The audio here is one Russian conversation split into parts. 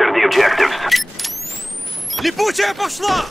Capture the objectives. Липучая пошла!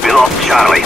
We lost Charlie.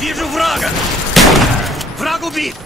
Вижу врага! Враг убит!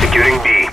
Securing B.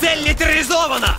Цель нейтрализована!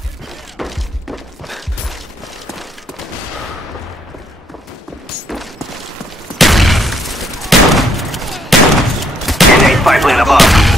Grenade pipeline above.